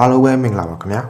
အားလုံးပဲမင်္ဂလာပါခင်ဗျာ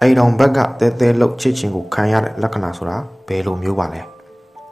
အိမ်တော်ဘက်ကတဲတဲလှုပ်ချစ်ချင်းကိုခံရတဲ့လက္ခဏာဆိုတာဘယ်လိုမျိုးပါလဲ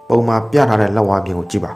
ပုံမှာပြထားတဲ့လက်ဝါးပြင်ကိုကြည့်ပါ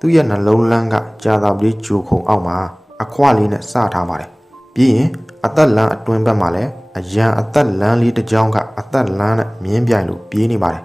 သူ့ရဲ့နှလုံးလန်းကကြာသာပလေးဂျူခုံအောက်မှာအခွလေးနဲ့စထားပါတယ်ပြီးရင်အသက်လန်းအတွင်းဘက်မှာလည်းအရန်အသက်လန်းလေးတစ်ကြောင်းကအသက်လန်းနဲ့မြင်းပြိုင်လိုပြေးနေပါတယ်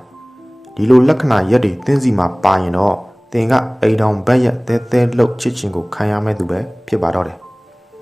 ဒီလိုလက္ခဏာရက်တွေတင်းစီမှာပါရင်တော့သင်ကအိမ်တော်ဘက်ရဲ့တဲတဲလှုပ်ချစ်ချင်းကိုခံရမဲ့သူပဲဖြစ်ပါတော့တယ်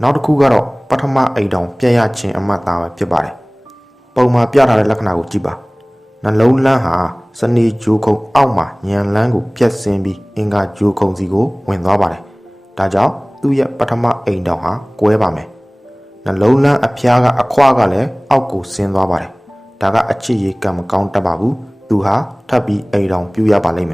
နောက်တစ်ခုကတော့ပထမအိမ်တောင်ပြည့်ရခြင်းအမှတ်သားပဲဖြစ်ပါတယ်။ပုံမှာပြထားတဲ့လက္ခဏာကိုကြည့်ပါ။နှလုံးလန်းဟာစနေဂျိုခုံအောက်မှာညံလန်းကိုပြက်ဆင်းပြီးအင်္ဂါဂျိုခုံစီကိုဝင်သွားပါတယ်။ဒါကြောင့်သူ့ရဲ့ပထမအိမ်တောင်ဟာကွဲပါမယ်။နှလုံးလန်းအဖျားကအခွားကလည်းအောက်ကိုဆင်းသွားပါတယ်။ဒါကအချစ်ရေးကံမကောင်းတတ်ပါဘူး။သူဟာထပ်ပြီးအိမ်တောင်ပြူရပါလိမ့်မ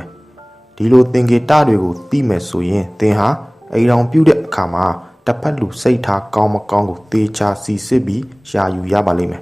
ယ်။ဒီလိုသင်္ကေတတွေကိုသိမယ်ဆိုရင်သင်ဟာအိမ်အောင်ပြုတဲ့အခါမှာ တစ်ဖက်လူစိတ်ထားကောင်းမကောင်းကိုသေချာစီစစ်ပြီးရှာယူရပါလိမ့်မယ်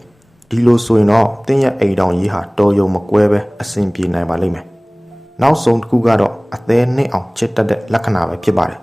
ဒီလိုဆိုရင်တော့သင်ရဲ့အိမ်တောင်ရေးဟာတော်ရုံမကွဲပဲအဆင်ပြေနိုင်ပါလိမ့်မယ်နောက်ဆုံးတစ်ခုကတော့အသေးနှိမ့်အောင်ချစ်တတ်တဲ့လက္ခဏာပဲဖြစ်ပါတယ်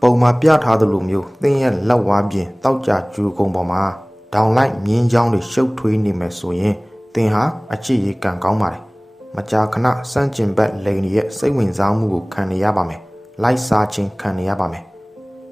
ပုံမှာပြထားသလိုမျိုးသင်ရဲ့လက်ဝါးပြင်တောက်ကြကျူကုံပေါ်မှာဒေါင်လိုက်မြင်းချောင်းတွေရှုပ်ထွေးနေမယ်ဆိုရင်သင်ဟာအချစ်ရေးကံကောင်းပါတယ်မကြာခဏစန့်ကျင်ဘက်လိန်ရဲ့စိတ်ဝင်စားမှုကိုခံနေရပါမယ်။လိုက်စားခြင်းခံနေရပါမယ်။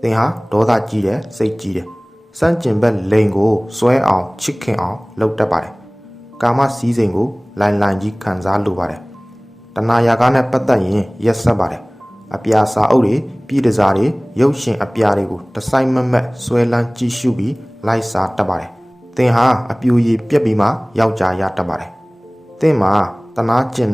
သင်ဟာဒေါသကြီးတယ်စိတ်ကြီးတယ်။စန့်ကျင်ဘက်လိန်ကိုစွဲအောင်ချစ်ခင်အောင်လုပ်တတ်ပါတယ်။ကာမစည်းစိမ်ကိုလိုင်လိုင်ကြီးခံစားလိုပါတယ်။တဏှာရာကနဲ့ပတ်သက်ရင်ရက်ဆက်ပါတယ်။အပြာစာအုပ်တွေပြည်တစားတွေရုပ်ရှင်အပြာတွေကိုတစိုက်မမက်ဆွဲလန်းကြည့်ရှုပြီးလိုက်စားတတ်ပါတယ်။သင်ဟာအပြူရည်ပြက်ပြီးမှယောက်ျားရတတ်ပါတယ်။သင်မှာတနာကျင်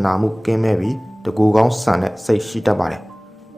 နာမှုကင်းမဲ့ပြီးတကူကောင်းဆန်တဲ့စိတ်ရှိတတ်ပါတယ်။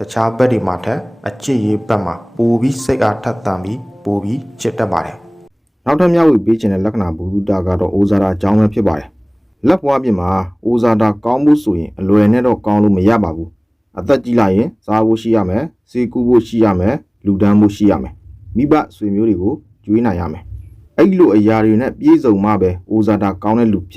တခြားဘက်တွေမှာထက်အချစ်ရေးဘက်မှာပိုပြီးစိတ်အားထက်သန်ပြီးပိုပြီးချစ်တတ်ပါတယ်။နောက်ထပ်မျှဝေပေးခြင်းတဲ့လက္ခဏာဘူဒတာကတော့အိုဇာတာအကြောင်းပဲဖြစ်ပါတယ်။လက်ဘွားပြင်မှာအိုဇာတာကောင်းမှုဆိုရင်အလွယ်နဲ့တော့ကောင်းလို့မရပါဘူး။အသက်ကြီးလာရင်စားဖို့ရှိရမယ်၊စေကူဖို့ရှိရမယ်၊လူဒန်းဖို့ရှိရမယ်။မိဘဆွေမျိုးတွေကိုကျွေးနိုင်ရမယ်။အဲ့လိုအရာတွေနဲ့ပြည့်စုံမှပဲအိုဇာတာကောင်းတဲ့လူဖြ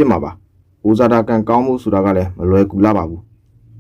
စ်မှာပါ။အိုဇာတာကန်ကောင်းမှုဆိုတာကလည်းမလွယ်ကူလာပါဘူး။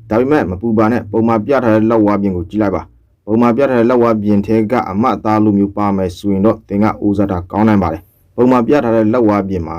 ဒါပေမဲ့မပူပါနဲ့ပုံမှန်ပြထားတဲ့လက်ဝါးပြင်ကိုကြည့်လိုက်ပါ။ပုံမှန်ပြထားတဲ့လက်ဝါးပြင်ထဲကအမတ်သားလိုမျိုးပါမယ်ဆိုရင်တော့သင်ကအိုဇာတာကောင်းနိုင်ပါတယ်။ပုံမှန်ပြထားတဲ့လက်ဝါးပြင်မှာ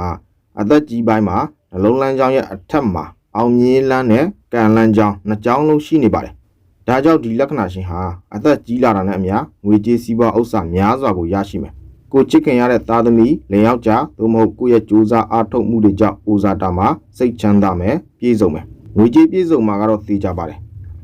အသက်ကြီးပိုင်းမှာနှလုံးလန်းချောင်းရဲ့အထက်မှာအောင်မြင်လန်းနဲ့ကန်လန်းချောင်းနှစ်ချောင်းလုံးရှိနေပါတယ်။ဒါကြောင့်ဒီလက္ခဏာရှင်ဟာအသက်ကြီးလာတာနဲ့အမျှငွေကြေးစည်းပွားဥစ္စာများစွာကိုရရှိမယ်။ကိုချစ်ခင်ရတဲ့သားသမီးလင်ယောက်ျားသို့မဟုတ်ကိုယ့်ရဲ့ကြိုးစားအားထုတ်မှုတွေကြောင့်ဦးစားတာမှာစိတ်ချမ်းသာမယ်ပြည့်စုံမယ် ငွေကြေးပြည့်စုံမှာကတော့သိကြပါတယ်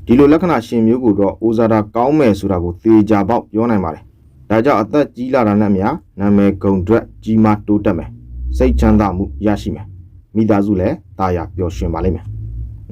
ဒီလိုလက္ခဏာရှင်မျိုးကိုတော့ဦးစားတာကောင်းမယ်ဆိုတာကိုသေချာပေါက်ပြောနိုင်ပါတယ်ဒါကြောင့်အသက်ကြီးလာတာနဲ့အမျှနာမည်ဂုံတွက်ကြီးမားတိုးတက်မယ်စိတ်ချမ်းသာမှုရရှိမယ်မိသားစုလည်းတာယာပျော်ရွှင်ပါလိမ့်မယ်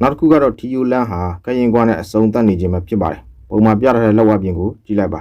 နောက်တစ်ခုကတော့ထီယိုလန်းဟာကရင်ကွာနဲ့အစုံတက်နေခြင်းပဲဖြစ်ပါတယ်ပုံမှန်ပြထားတဲ့လက်ဝါးပြင်ကိုကြည့်လိုက်ပါ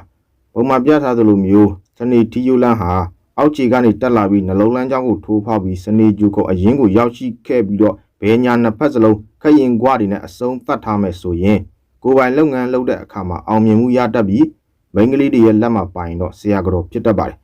ပုံမှန်ပြထားသလိုမျိုးစနေထီယိုလန်းဟာအောက်ခြေကနေတက်လာပြီးနှလုံးလန်းချောင်းကိုထိုးဖောက်ပြီးစနေဂျူကိုအရင်ကိုရောက်ရှိခဲ့ပြီးတော့ ဘဲညာနှစ်ဖက်စလုံးခရင်ကွာတွေနဲ့အစုံသတ်ထားမယ်ဆိုရင်ကိုယ်ပိုင်လုပ်ငန်းလုပ်တဲ့အခါမှာအောင်မြင်မှုရတတ်ပြီးမိန်းကလေးတွေရဲ့လက်မှာပိုင်တော့ဆရာကတော့ဖြစ်တတ်ပါတယ်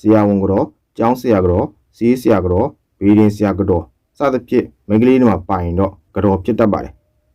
ဆရာဝန်ကတော့ကျောင်းဆရာကတော့ဈေးဆရာကတော့ဘေးရင်ဆရာကတော့စသဖြင့်မိန်းကလေးတွေမှာပိုင်တော့ကတော့ဖြစ်တတ်ပါတယ်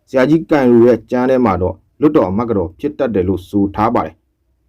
ဆရာကြီးကန်လူရဲ့ကျမ်းထဲမှာတော့လွတ်တော်အမတ်ကတော့ဖြစ်တတ်တယ်လို့ဆိုထားပါတယ်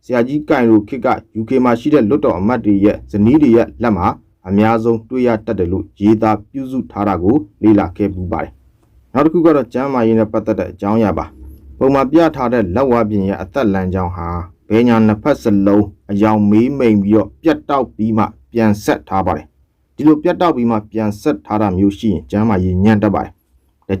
ဆရာကြီးကင်လိုခစ်က UK မှာရှိတဲ့လွတ်တော်အမတ်တွေရဲ့ဇနီးတွေရဲ့လက်မှာ အများဆုံးတွေ့ရတတ်တယ်လို့ရေးသားပြုစုထားတာကိုလေ့လာခဲ့ပူပါတယ်။နောက်တစ်ခုကတော့ကျမ်းမာရေးနဲ့ပတ်သက်တဲ့အကြောင်းအရာပါ။ပုံမှန်ပြထားတဲ့လက်ဝါးပြင်ရဲ့အသက်လမ်းကြောင်းဟာဘဲညာနှစ်ဖက်စလုံးအယောင်မေးမိန်ပြီးတော့ပြတ်တောက်ပြီးမှပြန်ဆက်ထားပါတယ်။ဒီလိုပြတ်တောက်ပြီးမှပြန်ဆက်ထားတာမျိုးရှိရင်ကျမ်းမာရေးညံ့တတ်ပါတယ်။တစ်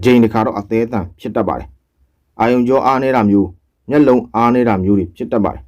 ချိန်တစ်ခါတော့အသေးအတန်ဖြစ်တတ်ပါတယ်။အာယုံကြောအားနေတာမျိုးမျက်လုံးအားနေတာမျိုးတွေဖြစ်တတ်ပါတယ်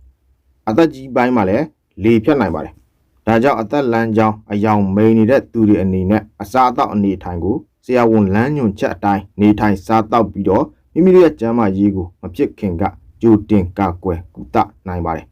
အသက်ကြီးပိုင်းမှာလည်းလေဖြတ်နိုင်ပါတယ်။ ဒါကြောင့်အသက်လမ်းကြောင်းအယောင်မိန်နေတဲ့သူတွေအနေနဲ့အစာအသောက်အနေထိုင်ကိုဆရာဝန်လမ်းညွှန်ချက်အတိုင်းနေထိုင်စားသောက်ပြီးတော့မိမိတို့ရဲ့ကျန်းမာရေးကိုမဖြစ်ခင်ကကြိုတင်ကာကွယ်ကုသနိုင်ပါတယ်။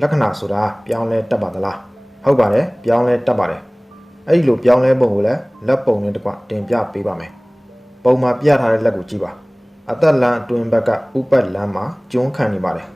လက္ခဏာဆိုတာပြောင်းလဲတတ်ပါသလား။ဟုတ်ပါတယ်ပြောင်းလဲတတ်ပါတယ်။အဲ့ဒီလိုပြောင်းလဲပုံကိုလည်းလက်ပုံနဲ့တကွတင်ပြပေးပါမယ်။ပုံမှာပြထားတဲ့လက်ကိုကြည့်ပါ။အသက်လမ်းအတွင်းဘက်ကဥပတ်လမ်းမှာကျုံးခံနေပါတယ်။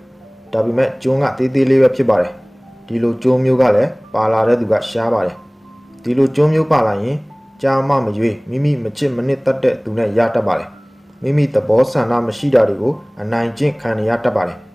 ဒါပေမဲ့ကျုံးကသေးသေးလေးပဲဖြစ်ပါတယ်။ဒီလိုကျုံးမျိုးကလည်းပါလာတဲ့သူကရှားပါတယ်။ဒီလိုကျုံးမျိုးပါလာရင်ကြာမှမရွေးမိမိမချစ်မနစ်တတ်တဲ့သူနဲ့ရတတ်ပါတယ်။မိမိသဘောဆန္ဒမရှိတာတွေကိုအနိုင်ကျင့်ခံနေရတတ်ပါတယ်။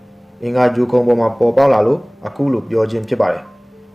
အင်္ဂါဂျူကုံပေါ်မှာပေါ်ပေါက်လာလို့အခုလိုပြောခြင်းဖြစ်ပါတယ်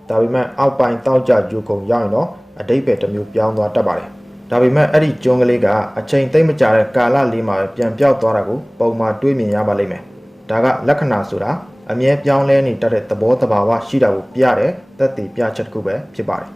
ဒါပေမဲ့အောက်ပိုင်းတောက်ကြဂျူကုံရောက်ရင်တော့အတိတ်ပဲတစ်မျိုးပြောင်းသွားတတ်ပါတယ်ဒါပေမဲ့အဲ့ဒီကျွန်းကလေးကအချိန်သိမ့်မကြာတဲ့ကာလလေးမှာပဲပြန်ပြောက်သွားတာကိုပုံမှန်တွေးမြင်ရပါလိမ့်မယ် ဒါကလက္ခဏာဆိုတာအမြဲပြောင်းလဲနေတတ်တဲ့သဘောတဘာဝရှိတာကိုပြတဲ့သက်သေပြချက်တစ်ခုပဲဖြစ်ပါတယ်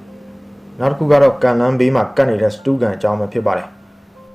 နောက်တစ်ခုကတော့ကန်လန်းဘေးမှာကတ်နေတဲ့စတူကန်အကြောင်းပဲဖြစ်ပါတယ်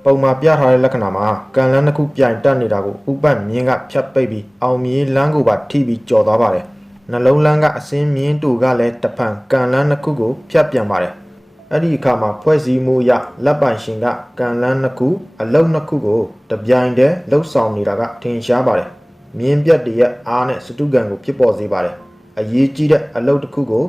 ပုံမှာပြထားတဲ့လက္ခဏာမှာကန်လန်းတစ်ခုပြိုင်တက်နေတာကိုဥပတ်မြင်းကဖြတ်ပိတ်ပြီးအောင်မြေလမ်းကိုပါထိပြီးကြော်သွားပါတယ်။နှလုံးလန်းကအစင်းမြင်းတူကလည်းတဖန်ကန်လန်းတစ်ခုကိုဖြတ်ပြန်ပါတယ်။အဲ့ဒီအခါမှာဖွဲ့စည်းမှုရလက်ပိုင်ရှင်ကကန်လန်းနှစ်ခုအလုံးနှစ်ခုကိုတပြိုင်တည်းလှုပ်ဆောင်နေတာကထင်ရှားပါတယ်။ မြင်းပြတ်တရဲ့အားနဲ့စတုကန်ကိုဖြစ်ပေါ်စေပါတယ်။အရေးကြီးတဲ့အလုပ်တစ်ခုကို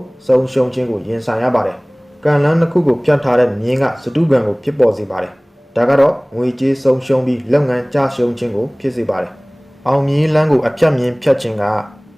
စုံရှုံခြင်းကိုရင်ဆိုင်ရပါတယ်။ကန်လန်းနှစ်ခုကိုဖြတ်ထားတဲ့မြင်းကစတုကန်ကိုဖြစ်ပေါ်စေပါတယ်။ဒါကတော့ငွေကြေးဆုံးရှုံးပြီးလုပ်ငန်းကြရှုံးခြင်းကိုဖြစ်စေပါတယ်။အောင်မြင်လန်းကိုအဖြတ်မြင်ဖြတ်ခြင်းက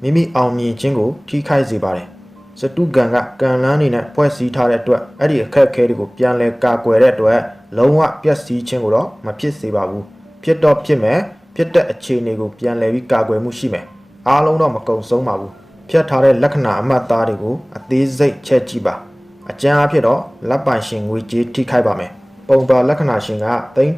မိမိအောင်မြင်ခြင်းကိုထိခိုက်စေပါတယ်။စတုကန်ကကံလန်းနေနဲ့ဖွဲ့စည်းထားတဲ့အတွက်အဲ့ဒီအခက်အခဲတွေကိုပြန်လည်ကာကွယ်တဲ့အတွက်လုံးဝပျက်စီးခြင်းကိုတော့မဖြစ်စေပါဘူး။ဖြစ်တော့ဖြစ်မယ် ဖြစ်တဲ့အခြေအနေကိုပြန်လည်ပြီးကာကွယ်မှုရှိမယ်။အားလုံးတော့မကုံဆုံးပါဘူး။ဖြတ်ထားတဲ့လက္ခဏာအမှတ်သားတွေကိုအသေးစိတ်ချက်ကြည့်ပါ။အကျန်းအဖြစ်တော့လက်ပိုင်ရှင်ငွေကြေးထိခိုက်ပါမယ်။ပုံပါလက္ခဏာရှင်ကတိန်း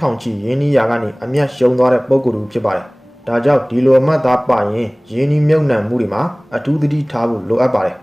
ထောင်ချီရင်းနှီးရာကနေအမျက်ရှုံးသွားတဲ့ပုံကိုယ်တူဖြစ်ပါတယ်။ဒါကြောင့်ဒီလိုအမှတ်သားပါရင်ရင်းနှီးမြုပ်နှံမှုတွေမှာအထူးသတိထားဖို့လိုအပ်ပါတယ်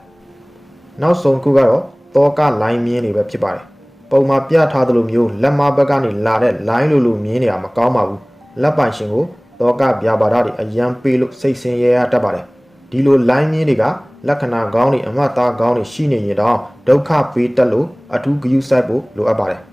။နောက်ဆုံးခုကတော့တောကလိုင်းမြင်းတွေပဲဖြစ်ပါတယ်။ပုံမှာပြထားသလိုမျိုးလက်မဘက်ကနေလာတဲ့လိုင်းလိုလိုမြင်းနေတာမကောင်းပါဘူး။လက်ပိုင်ရှင်ကို တောကဗျာပါဒတွေအယံပေးလို့စိတ်ဆင်းရဲရတတ်ပါတယ်။ဒီလိုလိုင်းမြင်းတွေကလက္ခဏာကောင်းတွေအမှတ်သားကောင်းတွေရှိနေရင်တော့ဒုက္ခပေးတတ်လို့အထူးဂရုစိုက်ဖို့လိုအပ်ပါတယ်။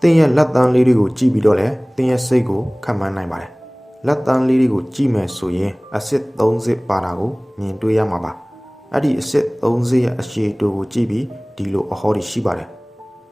တင်းရဲ့လက်တန်းလေးတွေကိုကြည့်ပြီးတော့လဲတင်းရဲ့စိတ်ကိုခံမှန်းနိုင်ပါတယ်။လက်တန်းလေးတွေကိုကြည့်မယ်ဆိုရင်အစစ်30ပါတာကိုမြင်တွေ့ရမှာပါ။အဲ့ဒီအစစ်30ရဲ့အရှိတူကိုကြည့်ပြီးဒီလိုအဟောတွေရှိပါတယ်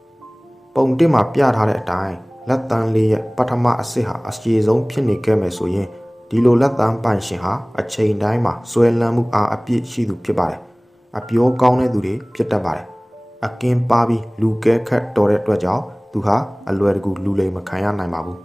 ။ပုံတစ်မှာပြထားတဲ့အတိုင်း လက်တန်းလေးရဲ့ပထမအစစ်ဟာအရှိဆုံးဖြစ်နေခဲ့မယ်ဆိုရင်ဒီလိုလက်တန်းပိုင်ရှင်ဟာအချိန်တိုင်းမှာဆွဲလန်းမှုအားအပြည့်ရှိသူဖြစ်ပါတယ်။အပြောကောင်းတဲ့သူတွေဖြစ်တတ်ပါတယ်။အကင်းပါပြီးလူကဲခတ်တော်တဲ့အတွက်ကြောင့်သူဟာအလွယ်တကူလူလိမ်မခံရနိုင်ပါဘူး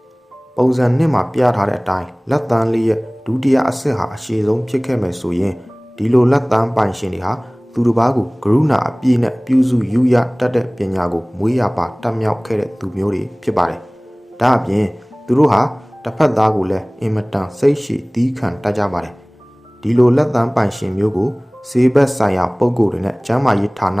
။ပုံစံနှစ်မှာပြထားတဲ့အတိုင်းလက်တန်းလေးရဲ့ဒုတိယအစစ်ဟာအရှိဆုံးဖြစ်ခဲ့မယ်ဆိုရင်ဒီလိုလက်တန်းပိုင်ရှင်တွေဟာ သူတစ်ပါးကိုကရုဏာအပြည့်နဲ့ပြုစုယူရတတ်တဲ့ပညာကိုမွေးရပါတတ်မြောက်ခဲ့တဲ့သူမျိုးတွေဖြစ်ပါတယ်။ဒါအပြင်သူတို့ဟာတစ်ဖက်သားကိုလည်းအင်မတန်စိတ်ရှိသီးခံတတ်ကြပါတယ်။ဒီလိုလက်တန်းပိုင်ရှင်မျိုးကိုဈေးဘက်ဆိုင်ရာပုံကိုယ်တွေနဲ့ကျမ်းမာရေးဌာန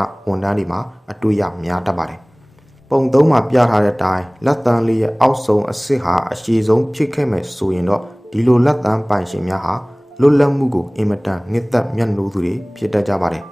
ဝန်ထမ်းတွေမှာအတွေ့ရများတတ်ပါတယ်။ပုံသုံးမှာပြထားတဲ့အတိုင်းလက်တန်းလေးရဲ့အောက်ဆုံးအစစ်ဟာအရှိဆုံးဖြစ်ခဲ့မယ်ဆိုရင်တော့ဒီလိုလက်တန်းပိုင်ရှင်များဟာလွတ်လပ်မှုကိုအင်မတန်နှစ်သက်မျက်နှိုးသူတွေဖြစ်တတ်ကြပါတယ်။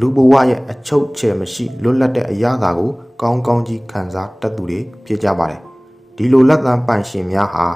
လူဘဝရဲ့အချုပ်ချယ်မရှိလွတ်လပ်တဲ့အရာသာကိုကောင်းကောင်းကြီးခံစားတတ်သူတွေဖြစ်ကြပါတယ်။ဒီလိုလက်တန်းပိုင်ရှင်များဟာ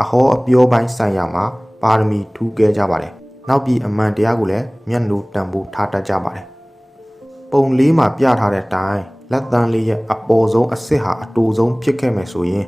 အဟောအပြောပိုင်းဆိုင်ရာမှာပါရမီထူးကဲကြပါတယ်။နောက်ပြီးအမှန်တရားကိုလည်းမျက်နှိုးတန်ဖိုးထားတတ်ကြပါတယ်။ပုံလေးမှာပြထားတဲ့အတိုင်းလက်တန်းလေးရဲ့အပေါ်ဆုံးအစစ်ဟာအတူဆုံးဖြစ်ခဲ့မယ်ဆိုရင်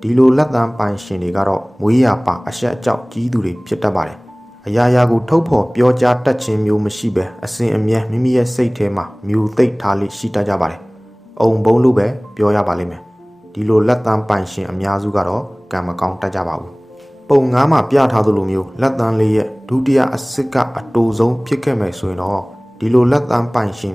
ဒီလိုလက်တန်းပိုင်ရှင်တွေကတော့မွေးရပါအဆက်အကြောက်ကြီးသူတွေဖြစ်တတ်ပါတယ်။ အရာရာကိုထုတ်ဖော်ပြောကြားတတ်ခြင်းမျိုးမရှိဘဲအစဉ်အမြဲမိမိရဲ့စိတ်ထဲမှာမြူသိပ်ထားလေးရှိတတ်ကြပါတယ်။အုံဘုံလို့ပဲပြောရပါလိမ့်မယ်။ဒီလိုလက်တန်းပိုင်ရှင်အများစုကတော့ကံမကောင်းတတ်ကြပါဘူး။ပုံငါးမှာပြထားသလိုမျိုးလက်တန်းလေးရဲ့ဒုတိယအစစ်ကအတူဆုံးဖြစ်ခဲ့မယ်ဆိုရင်တော့ဒီလိုလက်တန်းပိုင်ရှင်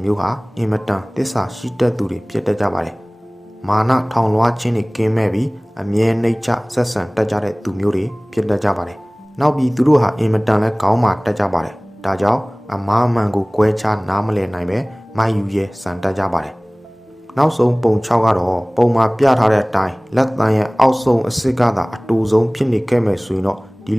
မျိုးဟာအင်မတန်တစ္ဆာရှိတတ်သူတွေဖြစ်တတ်ကြပါတယ်။မာနထောင်လွှားခြင်းတွေကင်းမဲ့ပြီးအမြဲနှိတ်ချဆက်ဆံတတ်ကြတဲ့သူမျိုးတွေဖြစ်တတ်ကြပါတယ်။ နောက်ပြီးသူတို့ဟာအင်မတန်လဲကောင်းမှတတ်ကြပါတယ်။ဒါကြောင့်အမားအမှန်ကိုကွဲခြားနားမလည်နိုင်ပဲမိုက်ယူရဲစံတတ်ကြပါတယ်။နောက်ဆုံးပုံ6ကတော့ပုံမှာပြထားတဲ့အတိုင်းလက်တန်းရဲ့အောက်ဆုံးအစစ်ကသာအတူဆုံးဖြစ်နေခဲ့မယ်ဆိုရင်တော့ဒီ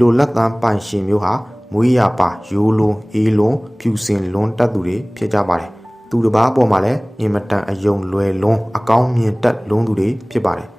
လိုလက်တန်းပိုင်ရှင်မျိုးဟာမွေးရပါရိုးလွန်အေးလွန်ဖြူစင်လွန်တတ်သူတွေဖြစ်ကြပါတယ်။သူတစ်ပါးပေါ်မှာလည်းအင်မတန်အယုံလွယ်လွန်းအကောင်းမြင်တတ်လွန်းသူတွေဖြစ်ပါတယ်။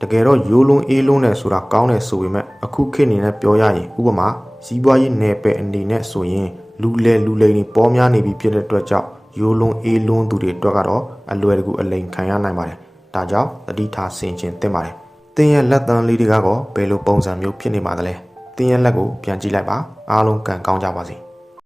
တကယ်တော့ရိုးလွန်းအေးလွန်းတယ်ဆိုတာကောင်းတယ်ဆိုပေမဲ့အခုခေတ်အနေနဲ့ပြောရရင်ဥပမာစီးပွားရေးနယ်ပယ်အနေနဲ့ဆိုရင်လူလဲလူလိန်တွေပေါ်များနေပြီဖြစ်တဲ့အတွက်ကြောင့်ရိုးလွန်းအေးလွန်းသူတွေအတွက်ကတော့အလွယ်တကူအလိန်ခံရနိုင်ပါတယ်။ဒါကြောင့်တတိထားဆင်ခြင်သင့်ပါတယ်။တင်းရဲ့လက်တန်းလေးတွေကတော့ဘယ်လိုပုံစံမျိုးဖြစ်နေပါသလဲ။တင်းရဲ့လက်ကိုပြန်ကြည့်လိုက်ပါအားလုံးကံကောင်းကြပါစေ။